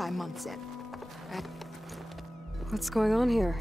five months in. What's going on here?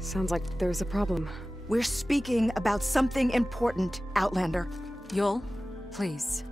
Sounds like there's a problem. We're speaking about something important, Outlander. Yul, please.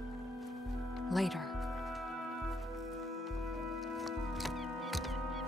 Later.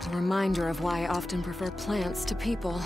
A reminder of why I often prefer plants to people.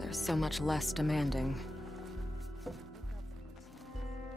They're so much less demanding.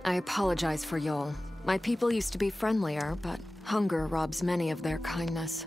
I apologize for Yul. My people used to be friendlier, but hunger robs many of their kindness.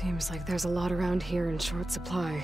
Seems like there's a lot around here in short supply.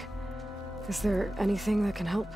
Is there anything that can help?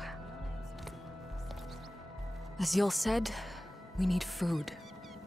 As Yul said, we need food.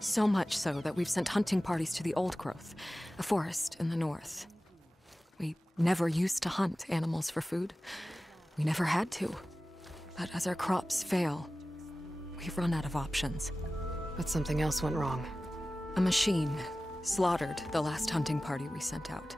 So much so that we've sent hunting parties to the Old Growth, a forest in the north. We never used to hunt animals for food. We never had to. But as our crops fail, we've run out of options. But something else went wrong. A machine slaughtered the last hunting party we sent out.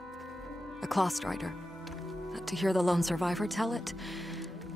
A Clawstrider. To hear the lone survivor tell it,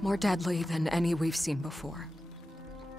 more deadly than any we've seen before.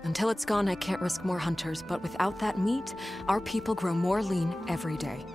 Until it's gone, I can't risk more hunters, but without that meat, our people grow more lean every day.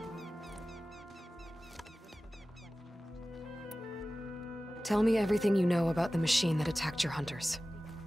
Tell me everything you know about the machine that attacked your hunters.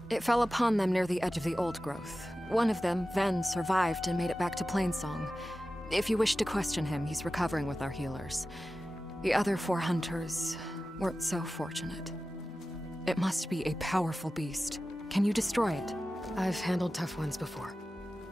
It fell upon them near the edge of the old growth. One of them, Ven, survived and made it back to Plainsong. If you wish to question him, he's recovering with our healers. The other four hunters weren't so fortunate. It must be a powerful beast. Can you destroy it? I've handled tough ones before.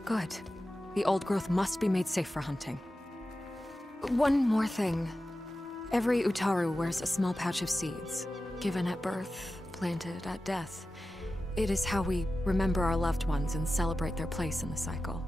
Good. The old growth must be made safe for hunting. One more thing. Every Utaru wears a small pouch of seeds, given at birth, planted at death. It is how we remember our loved ones and celebrate their place in the cycle.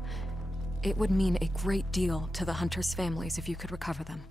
It would mean a great deal to the hunters' families if you could recover them.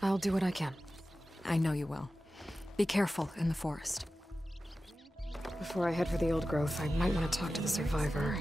I'll do what I can. I know you will. Be careful in the forest. Before I head for the old growth, I might want to talk to the survivor.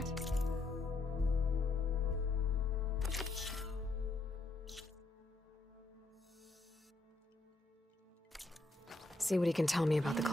See what he can tell me about the.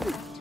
If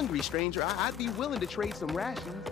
hungry, stranger, I would be willing to trade some rations.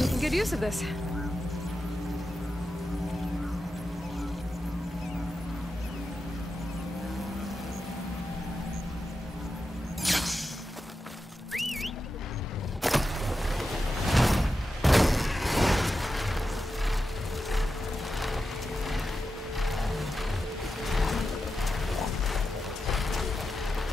Making good use of this.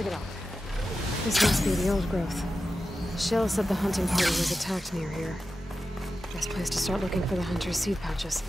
To get off. This must be the old growth. Shale said the hunting party was attacked near here. Best place to start looking for the hunter's seed pouches.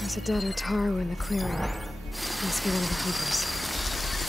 There's a dead Utaru in the clearing. Must be one of the hunters.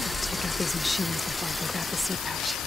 I'll take out these machines before I go back the seed pouch.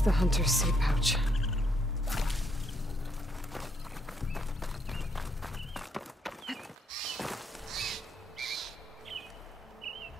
Collect the hunter's seed pouch.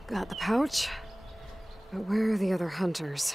Got the pouch. But where are the other hunters?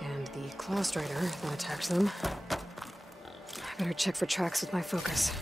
And the claw strider that attacked them. I better check for tracks with my focus.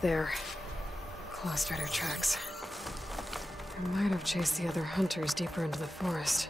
There. Claw strider tracks. I might have chased the other hunters deeper into the forest.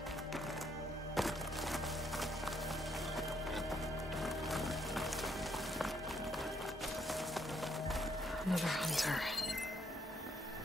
Another hunter.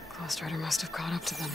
Claw strider must have caught up to them.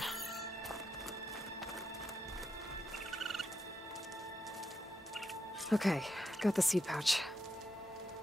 Okay, got the seed pouch.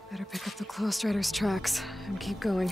Better pick up the Claw strider's tracks and keep going.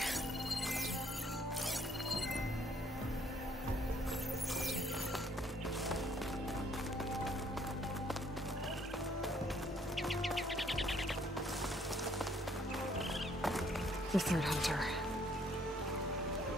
The third hunter.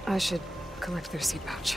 I should collect their seed pouch.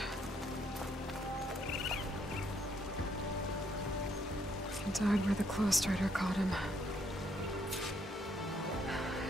He died where the Claw strider caught him.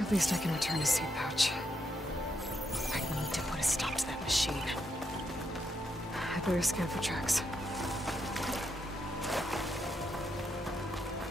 At least I can return his seed pouch. I need to put a stop to that machine. I better scan for tracks.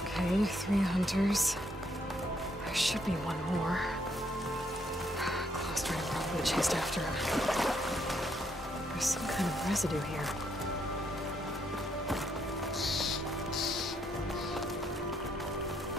Okay, three hunters. There should be one more. Claw strider probably chased after him. There's some kind of residue here.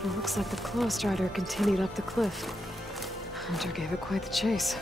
It looks like the Claw Strider continued up the cliff. Hunter gave it quite the chase.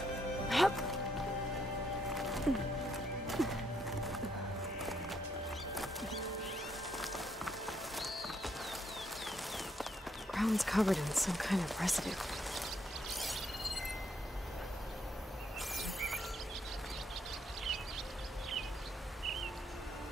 Ground's covered in some kind of residue.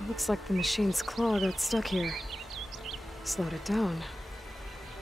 It looks like the machine's claw got stuck here. Slowed it down.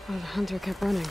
While the hunter kept running.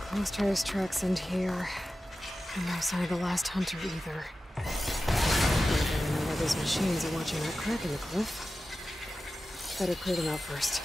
Clawstrider's tracks end here. And no sign of the last hunter either. Where those machines are watching that crack in the cliff. Better clear them out first.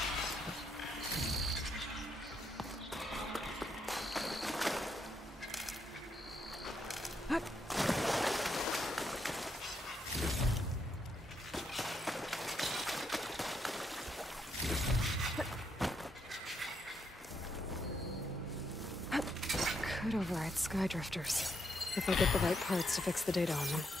Could override Skydrifters. If I get the right parts to fix the data on them.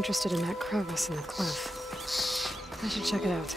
Interested in that crevice in the cliff. I should check it out.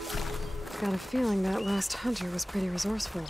Got a feeling that last hunter was pretty resourceful.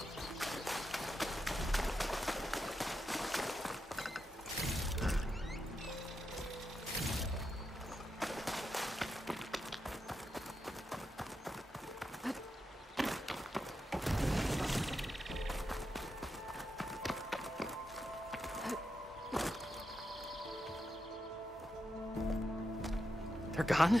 Gone?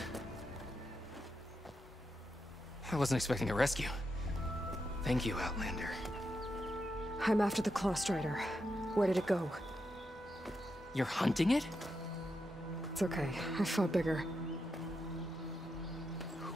I wasn't expecting a rescue. Thank you, Outlander. I'm after the Claw Strider. Where did it go? You're hunting it? It's okay. I fought bigger.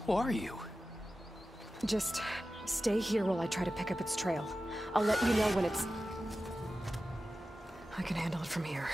Who are you? Just stay here while I try to pick up its trail. I'll let you know when it's... I can handle it from here.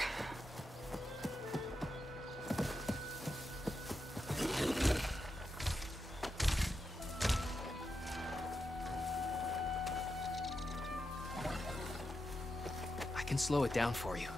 Slow it down for you.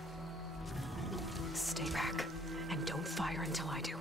Stay back, and don't fire until I do.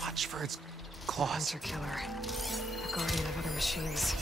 Watch for its claws. Hunter killer. A guardian of other machines.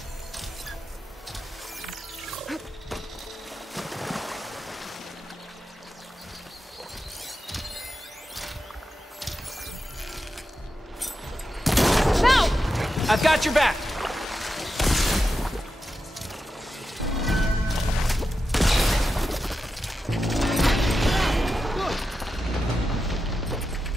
I've got your back!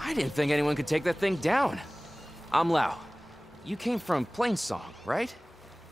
I didn't think anyone could take that thing down. I'm Lau. You came from Plainsong, right?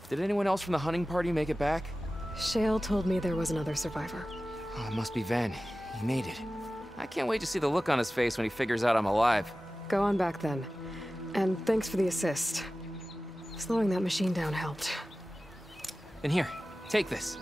Did anyone else from the hunting party make it back? Shale told me there was another survivor. Oh, it must be Ven. He made it. I can't wait to see the look on his face when he figures out I'm alive. Go on back then. And thanks for the assist. Slowing that machine down helped. Then here, take this.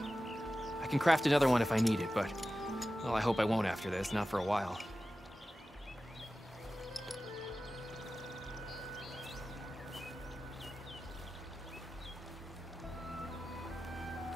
I can craft another one if I need it, but... Well, I hope I won't after this, not for a while.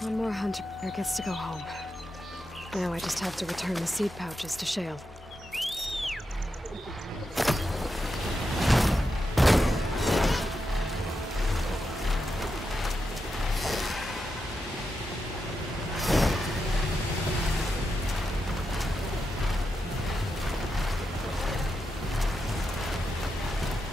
One more hunter gets to go home. Now I just have to return the seed pouches to Shale.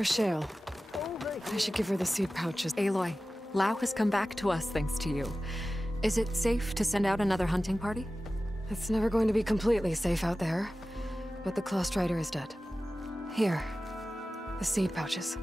There's Shale. I should give her the seed pouches. Aloy, Lau has come back to us thanks to you. Is it safe to send out another hunting party? It's never going to be completely safe out there. but the Clawstrider is dead. Here. The seed pouches.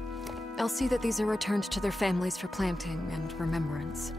I'll see that these are returned to their families for planting and remembrance.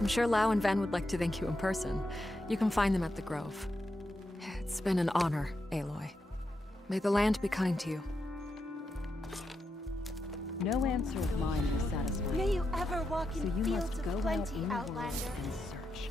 I'm sure Lau and Ven would like to thank you in person. You can find them at the Grove. It's been an honor, Aloy. May the land be kind to you. No answer of mine will satisfy May you ever walk So in you fields must of go out plenty, in the world Outlander. and search.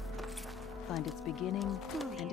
Find its beginning and